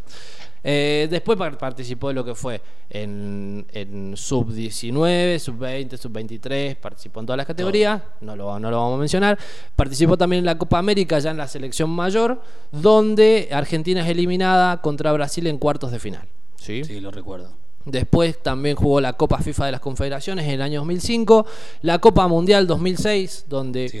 Eh, después par- participó de lo que fue en, en sub-19, sub-20, sub-23, participó en todas las categorías, no lo, no lo vamos a mencionar. Participó también en la Copa América, ya en la selección mayor, donde Argentina es eliminada contra Brasil en cuartos de final. ¿sí? Sí, lo recuerdo. Después también jugó la Copa FIFA de las Confederaciones en el año 2005, la Copa Mundial 2006, donde Sí.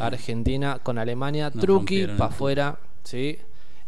Argentina con Alemania, Nos truqui, para afuera, ¿sí?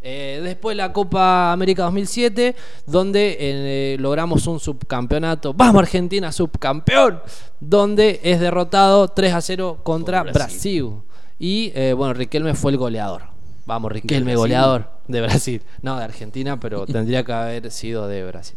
Eh, después la Copa América 2007, donde eh, logramos un subcampeonato. ¡Vamos Argentina, subcampeón! Donde es derrotado 3 a 0 contra. Brasil. Y eh, bueno, Riquelme fue el goleador. Vamos, Riquelme, goleador de Brasil. No, de Argentina, pero tendría que haber sido de Brasil.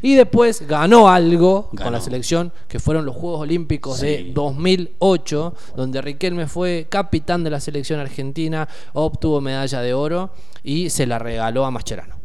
Y después ganó algo con la selección, que fueron los Juegos Olímpicos de Sí. 2008, donde Riquelme fue capitán de la selección argentina, obtuvo medalla de oro y se la regaló a Mascherano.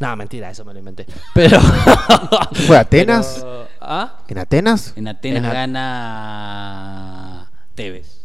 No, mentira, eso me lo inventé. Pero. ¿Fue Atenas? Pero- ¿Ah? ¿En Atenas? En Atenas En gana Tevez.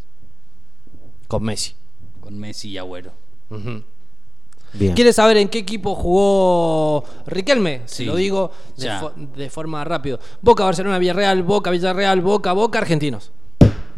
Con Messi. Con Messi y Agüero. Bien. ¿Quieres saber en qué equipo jugó Riquelme? Se Sí, lo digo de, ya. fo- de forma rápido. Boca, Barcelona, Villarreal, Boca, Villarreal, Boca, Boca, Argentinos.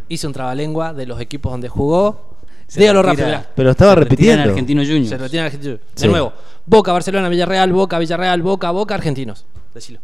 Hice un trabalengua de los equipos donde jugó. Se Dígalo retira- rápido. Pero estaba Se retira en repitiendo. Argentino Juniors. Se retira en Argentinos. De Sí. nuevo. Boca, Barcelona, Villarreal, Boca, Villarreal, Boca, Boca, Argentinos. Decilo.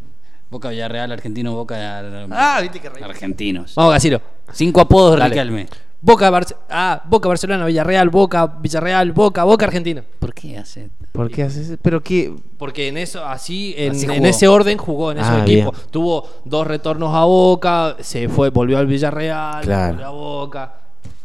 Boca Villarreal, Argentino, Boca Ah, viste que. Argentinos. Vamos, Gaciro. Cinco apodos Dale. Riquelme. Boca, Barce- ah, Boca, Barcelona, Villarreal, Boca, Villarreal, Boca, Boca, Argentina. ¿Por qué hace? ¿Por qué haces? Pero qué. Porque en eso, así, en, Así en ese orden jugó en esos Ah, equipos. bien. Tuvo dos retornos a Boca, se fue, volvió al Villarreal, Claro. volvió a Boca.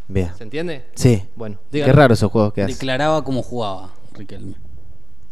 Bien. ¿Se entiende? Sí. Bueno, Qué raro esos juegos que hace. Declaraba como jugaba Riquelme.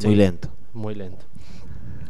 Muy lento. Muy lento.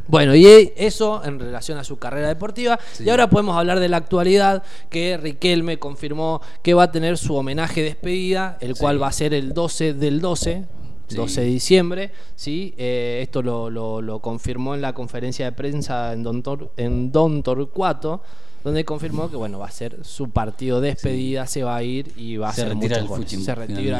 Bueno, y eso en relación a su carrera deportiva. Y ahora podemos hablar de la actualidad, que Riquelme confirmó que va a tener su homenaje de despedida, el cual va a ser el 12 del 12, Sí. 12 de diciembre. ¿sí? Eh, esto lo, lo- lo confirmó en la conferencia de prensa en Don, Tor- en Don Torcuato, donde confirmó que bueno va a ser su partido de despedida, se va a ir y va a Se hacer retira muchos goles. Se retira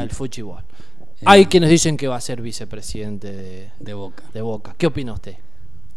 del fútbol. Eh, Hay quienes dicen que va a ser vicepresidente de, De Boca. de Boca. ¿Qué opina usted?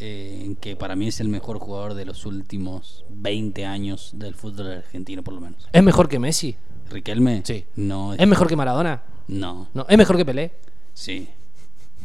Eh, que para mí es el mejor jugador de los últimos 20 años del fútbol argentino, por lo menos. ¿Es mejor que Messi? ¿Riquelme? Sí. No. ¿Es mejor que Maradona? No. No. ¿Es mejor que Pelé? Sí.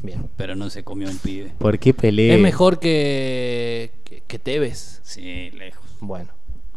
Bien. Pero no se comió el pibe. ¿Por qué pelea? ¿Es mejor que, que, que Tevez? Sí, lejos. Bueno.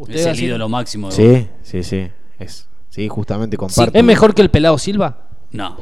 Es va a el ídolo máximo de Sí, sí, sí. Es, sí, justamente Sí, comparto. ¿Es mejor que el Pelado Silva? No.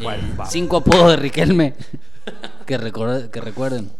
Bueno, Eh, cinco apodos de Riquelme que, recuer- que recuerden.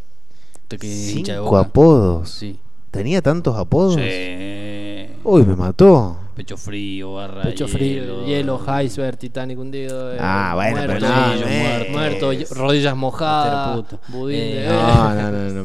Usted que es hincha de Cinco Boca. apodos. Sí. ¿Tenía tantos apodos? Sí. Uy, me mató. Pecho frío, barra Pecho frío, hielo, hielo, iceberg, Titanic hundido. eh, Ah, bueno, muerto, pero no, muerto, no es- muerto, muerto, y- rodillas mojadas, budín de- Eh, No, no, no, no.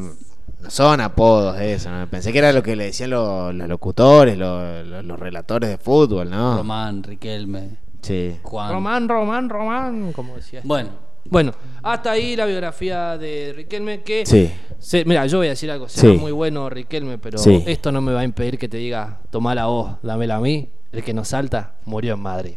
No son apodos eso. ¿no? Pensé que era lo que le decían los, los locutores, los, los- los relatores de fútbol, ¿no? Román, Riquelme, Sí. Juan. Román, Román, Román, como decía. Bueno, Bueno, hasta ahí la biografía de Riquelme que... Sí. se- mira, yo voy a decir algo, será Sí. muy bueno Riquelme, pero Sí. esto no me va a impedir que te diga, tomala vos, dámela a mí, el que nos salta murió en Madrid.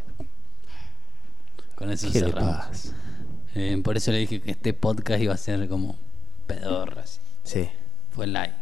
con eso ¿Qué le cerramos. Eh, por eso le dije que este podcast iba a ser como pedorra. así. Sí. Fue like.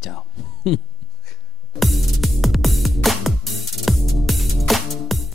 Chao.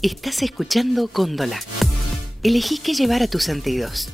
Estás escuchando Cóndola elegís qué llevar a tus sentidos.